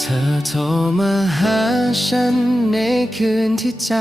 ธอโทรมาหาฉันในคืนที่ใจ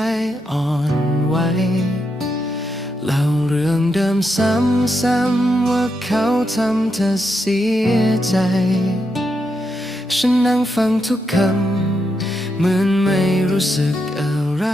อ่อนไหวเล่าเรื่องเดิมซ้ำๆว่าเขาทำเธอเสียใจ ฉันนั่งฟังทุกคำเหมือนไม่รู้สึกอะไร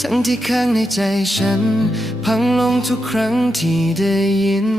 ทั้งที่ข้างในใจฉัน พังลงทุกครั้งที่ได้ยิน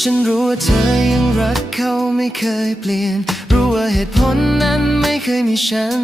ฉันรู้ว่าเธอยังรักเขาไม่เคยเปลี่ยน รู้ว่าเหตุผลนั้นไม่เคยมีฉัน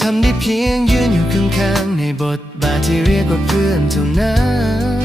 ทำได้เพียงยืนอยู่ข้างๆ ในบทบาทที่เรียกว่าเพื่อนเท่านั้น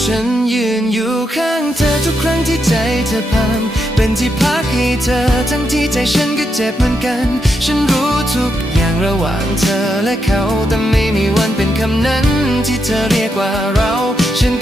ฉันยืนอยู่ข้างเธอทุกครั้งที่ใจเธอพัง เป็นที่พักให้เธอทั้งที่ใจฉันก็เจ็บเหมือนกัน ฉันรู้ทุกอย่างระหว่างเธอและเขา แต่ไม่มีวันเป็นคำนั้นที่เธอเรียกว่าเรา ฉัน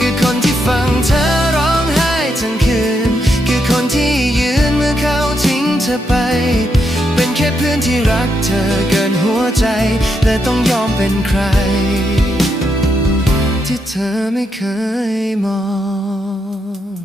อไป เป็นแค่เพื่อนที่รักเธอเกินหัวใจและต้องยอมเป็นใคร ที่เธอไม่เคยมอง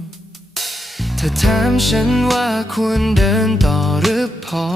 เธอถามฉันว่าควรเดินต่อหรือพอ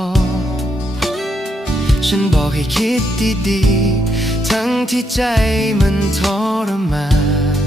ฉันบอกให้คิดดีๆ ทั้งที่ใจมันทรมาน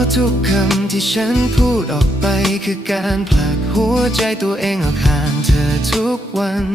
ะทุกคำที่ฉันพูดออกไปคือการผลักหัวใจตัวเองออกห่างเธอทุกวัน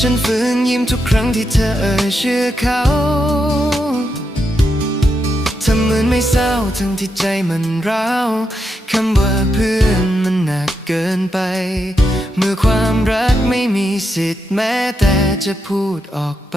ฉันฝืนยิ้มทุกครั้งที่เธอเอ่ยชื่อเขาทำเหมือนไม่เศร้าทั้งที่ใจมันร้าวคำว่าเพื่อนมันหนักเกินไป เมื่อความรักไม่มีสิทธิ์แม้แต่จะพูดออกไป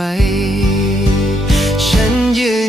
ฉันยืน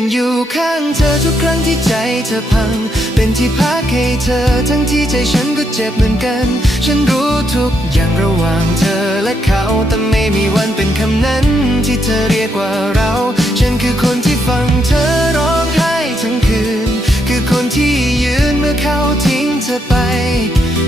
ที่ใจเธอพัง เป็นที่พักให้เธอ ทั้งที่ใจฉันก็เจ็บเหมือนกัน ฉันรู้ทุกอย่างระหว่างเธอและเขา แต่ไม่มีวันเป็นคำนั้น ที่เธอเรียกว่าเรา ฉันคือคนที่ฟังเธอร้องไห้ทั้งคืน คือคนที่ยืนเมื่อเขาทิ้งเธอไป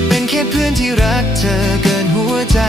เป็นแค่เพื่อนที่รักเธอเกินหัวใจ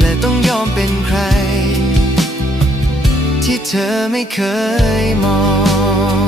และต้องยอมเป็นใคร ที่เธอไม่เคยมอ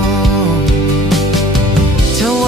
ง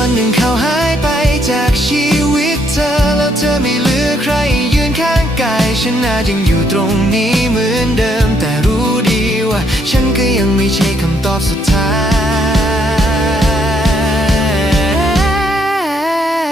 วันหนึ่งเขาหายไปจากชีวิตเธอ แล้วเธอไม่เหลือใครยืนข้างกาย ฉันอาจยังอยู่ตรงนี้เหมือนเดิม แต่รู้ดีว่า ฉันก็ยังไม่ใช่คำตอบสุดท้า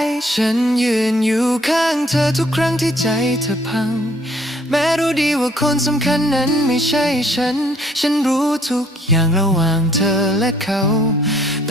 ย ฉันยืนอยู่ข้างเธอทุกครั้งที่ใจเธอพัง แม้รู้ดีว่าคนสำคัญนั้นไม่ใช่ฉัน ฉันรู้ทุกอย่างระหว่างเธอและเขา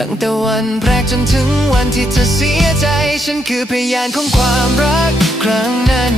ตั้งแต่วันแรกจนถึงวันที่เธอเสียใจ ฉันคือพยานของความรักครั้งนั้น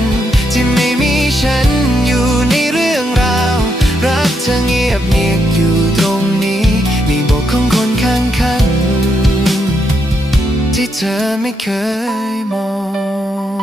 ที่ไม่มีฉันอยู่ในเรื่องราว รักเธอเงียบเงียบอยู่ตรงนี้มีบอกของคนข้างข้างที่เธอไม่เคยมอง